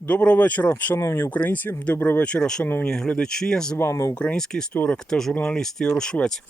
Доброго вечора, шановні українці. Доброго вечора, шановні глядачі. З вами український історик та журналіст Ярошвець.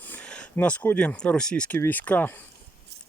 На сході російські війська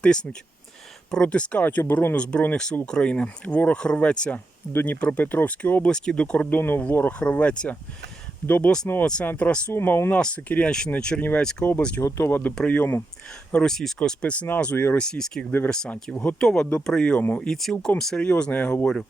тиснуть, протискають оборону Збройних сил України. Ворог рветься до Дніпропетровської області, до кордону ворог рветься до обласного центру Сума. У нас Кирянщина, Чернівецька область готова до прийому російського спецназу і російських диверсантів. Готова до прийому. І цілком серйозно я говорю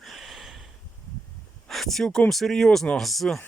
цілком серйозно з,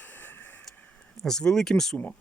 з великим сумом.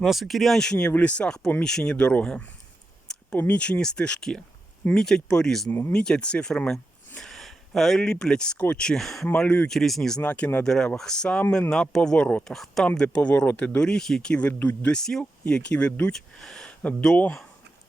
У нас у Кірянщині в лісах помічені дороги, помічені стежки, мітять по-різному, мітять цифрами, е, ліплять скотчі, малюють різні знаки на деревах, саме на поворотах, там, де повороти доріг, які ведуть до сіл, які ведуть до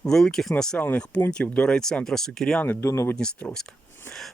великих населених пунктів, до райцентра Сокіряни, до Новодністровська.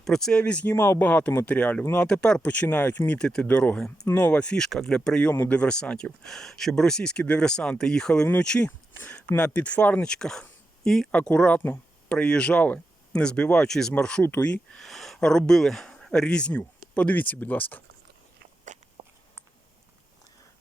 Про це я відзнімав багато матеріалів. Ну а тепер починають мітити дороги. Нова фішка для прийому диверсантів, щоб російські диверсанти їхали вночі на підфарничках і акуратно приїжджали, не збиваючись з маршруту, і робили різню. Подивіться, будь ласка.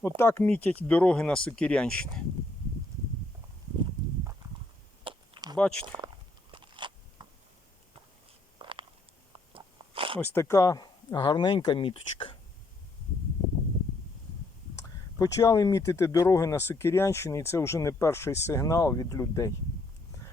Отак мітять дороги на Сокірянщині. Бачите? Ось така гарненька міточка. Почали мітити дороги на Сокірянщині, і це вже не перший сигнал від людей.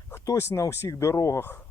Хтось на усіх дорогах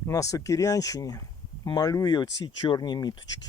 на Сокірянщині малює оці чорні міточки.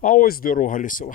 А ось дорога лісова.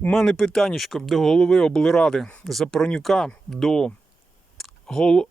У мене питаннячко до голови облради Запронюка, до,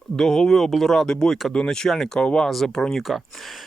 до голови облради Бойка, до начальника ОВА Запронюка.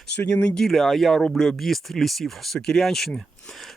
Сьогодні неділя, а я роблю об'їзд лісів Сокірянщини,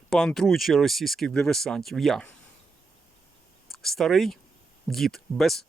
пантруючи російських диверсантів. Я старий дід без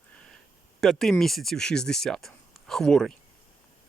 п'яти місяців 60, хворий.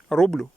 Роблю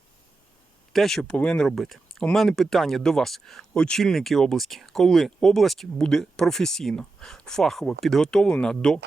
те, що повинен робити. У мене питання до вас, очільники області, коли область буде професійно, фахово підготовлена до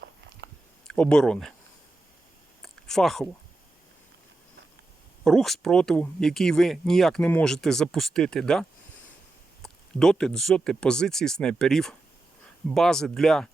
оборони. Фахово. Рух спротиву, який ви ніяк не можете запустити, да? доти, дзоти, позиції снайперів, бази для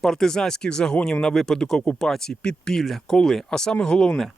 партизанських загонів на випадок окупації, підпілля. Коли? А саме головне,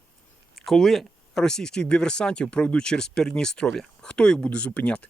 коли російських диверсантів проведуть через Передністров'я. Хто їх буде зупиняти?